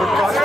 Football